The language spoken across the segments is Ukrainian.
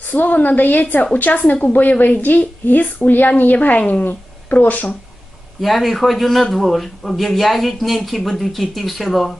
Слово надається учаснику бойових дій ГІС Ульяні Євгенівні. Прошу. Я виходжу на двор, об'являють, німці будуть йти в село.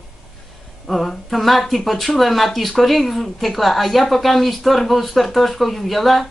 О, то мати почула, мати скорів втекла, а я поки місь торбу з картошкою взяла,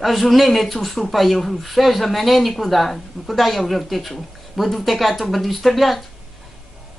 аж в німець уступаю, все за мене нікуди. Куди я вже втечу? Буду втекати, буду стріляти.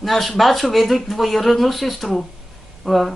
Наш бачу, ведуть двоюродну сестру.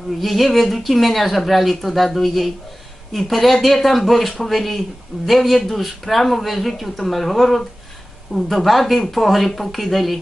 Її ведуть і мене забрали туди до її. І перед там борщ повели, дев'ять душ, прямо везуть у Томаргород, до баби в погріб покидали.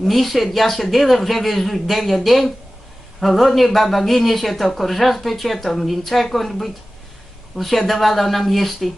Місяць я сиділа, вже везуть дев'ять день. Голодний баба винесе, то коржа спече, то млінця якого-небудь. Все давала нам їсти.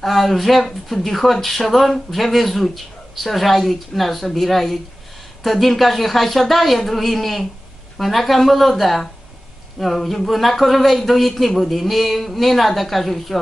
А вже підходить шалон, вже везуть, сажають, нас обирають. То один каже, хай сядає, другий ні. Вона каже, молода. Ну, Вона коровей доїть не буде, не, не треба, каже, все.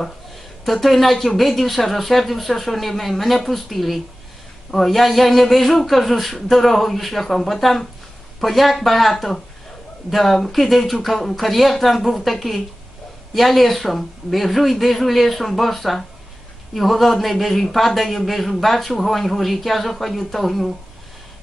То той навіть обидився, розсердився, що не, мене пустили. О, я, я не біжу, кажу, дорогою шляхом, бо там поляк багато, да, кидають кар'єр, там був такий. Я лісом, біжу і біжу лісом, боса. І голодний біжу, і падаю, біжу, бачу, гонь горить, я заходжу тогню.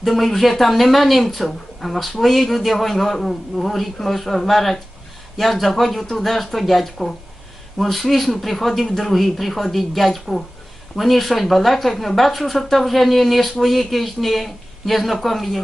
Думаю, вже там нема німців, а свої люди гонь го- може, варять. Я заходжу туди, що дядько. Вон свісно приходив другий, приходить дядько. Вони щось балакають, але бачу, що то вже не, не свої якісь, не, не знайомі.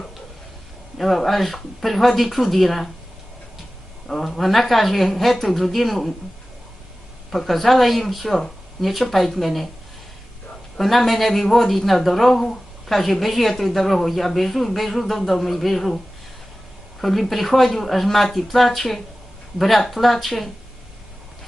Аж приходить людина. Вона каже, гету людину показала їм все, не чіпають мене. Вона мене виводить на дорогу, каже, біжи тою дорогою. Я біжу, біжу додому, біжу. Коли приходжу, аж мати плаче, брат плаче,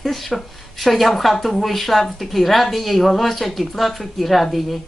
що, що я в хату вийшла, такий радий, і голосять, і плачуть, і радий.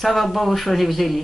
Слава Богу, що не взяли.